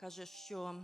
каже, що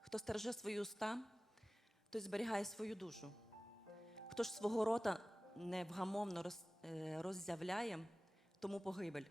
хто стереже свої уста, той зберігає свою душу. Хто ж свого рота невгамовно роз, е, роззявляє, тому погибель.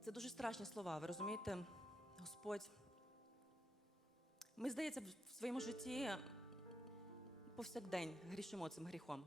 Це дуже страшні слова, ви розумієте, Господь. Ми, здається, в своєму житті повсякдень грішимо цим гріхом.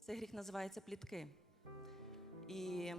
Цей гріх називається плітки. І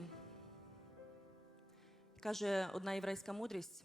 каже одна єврейська мудрість,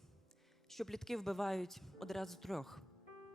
що плітки вбивають одразу трьох,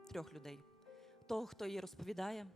трьох людей: того, хто її розповідає,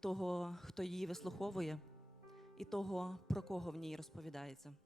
того, хто її вислуховує, і того, про кого в ній розповідається.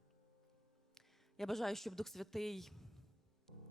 Я бажаю, щоб Дух Святий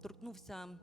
торкнувся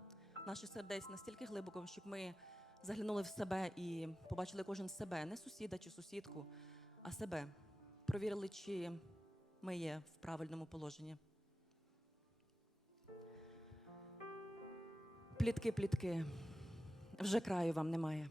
наших сердець настільки глибоко, щоб ми заглянули в себе і побачили кожен себе, не сусіда чи сусідку, а себе. Провірили, чи ми є в правильному положенні. Плітки, плітки, вже краю вам немає.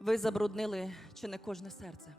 Ви забруднили чи не кожне серце.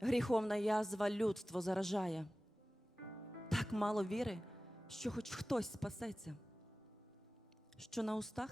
Гріховна язва людство заражає. Так мало віри, що хоч хтось спасеться, що на устах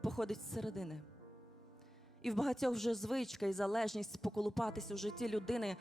походить з середини. І в багатьох вже звичка і залежність поколупатися в житті людини,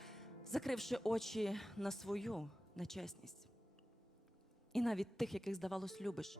закривши очі на свою нечесність. І навіть тих, яких, здавалось, любиш,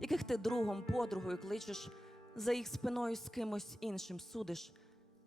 яких ти другом, подругою кличеш, за їх спиною з кимось іншим судиш.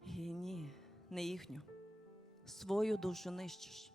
І ні, не їхню, свою душу нищиш.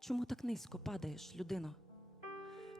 Чому так низько падаєш, людино?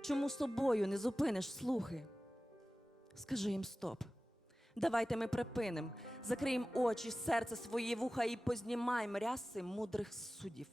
Чому собою не зупиниш слухи? Скажи їм стоп. Давайте ми припинимо, закриємо очі, серце свої вуха і познімаємо ряси мудрих суддів.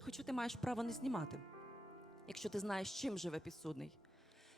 Хоча ти маєш право не знімати, якщо ти знаєш, чим живе підсудний.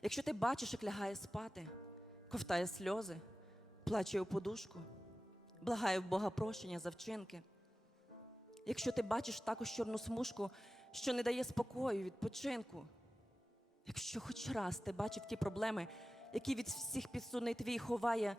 Якщо ти бачиш, як лягає спати, ковтає сльози, плаче у подушку, благає в Бога прощення за вчинки. Якщо ти бачиш також чорну смужку, що не дає спокою, відпочинку, якщо хоч раз ти бачив ті проблеми, які від всіх підсудний твій ховає,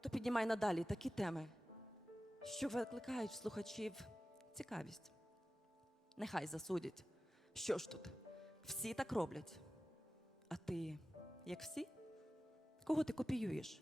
то піднімай надалі такі теми, що викликають слухачів цікавість. Нехай засудять. Що ж тут? Всі так роблять. А ти, як всі? Кого ти копіюєш?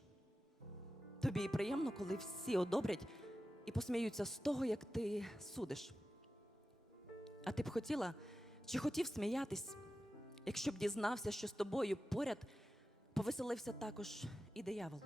Тобі приємно, коли всі одобрять і посміються з того, як ти судиш. А ти б хотіла чи хотів сміятись, якщо б дізнався, що з тобою поряд повеселився також і диявол,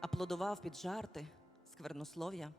аплодував під жарти, сквернослов'я,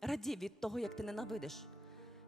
радів від того, як ти ненавидиш,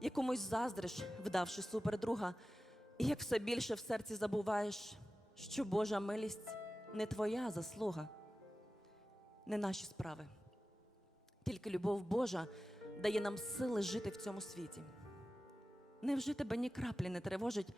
якомусь заздриш, вдавши супердруга, і як все більше в серці забуваєш, що Божа милість не твоя заслуга, не наші справи. Тільки любов Божа дає нам сили жити в цьому світі. Невже тебе ні краплі не тривожить,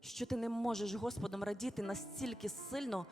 що ти не можеш Господом радіти настільки сильно,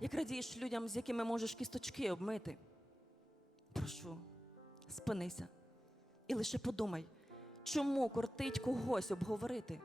як радієш людям, з якими можеш кісточки обмити? Прошу, спинися і лише подумай, чому кортить когось обговорити?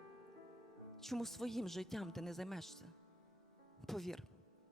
Чому своїм життям ти не займешся? Повір,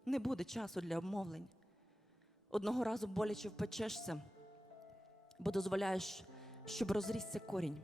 не буде часу для обмовлень. Одного разу боляче впечешся, бо дозволяєш, щоб розрісся корінь.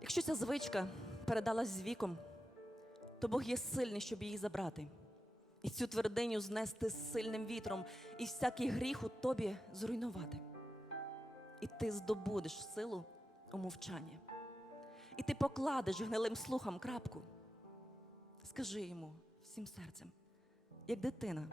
Якщо ця звичка передалась з віком, то Бог є сильний, щоб її забрати, і цю твердиню знести з сильним вітром, і всякий гріх у тобі зруйнувати. І ти здобудеш силу у мовчанні. І ти покладеш гнилим слухам крапку. Скажи йому всім серцем, як дитина,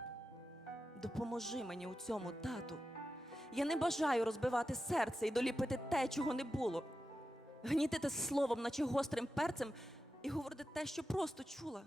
допоможи мені у цьому, тату. Я не бажаю розбивати серце і доліпити те, чого не було, гнітити словом, наче гострим перцем, і говорити те, що просто чула.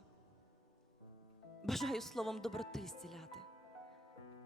Бажаю словом доброти зціляти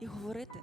і говорити,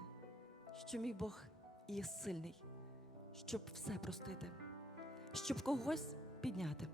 що мій Бог є сильний, щоб все простити, щоб когось підняти,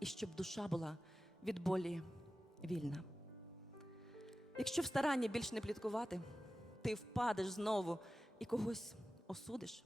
і щоб душа була від болі вільна. Якщо в старанні більш не пліткувати, ти впадеш знову і когось осудиш.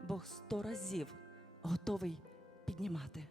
Бог сто разів готовий піднімати.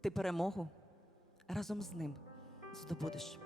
Ти перемогу разом з ним здобудеш.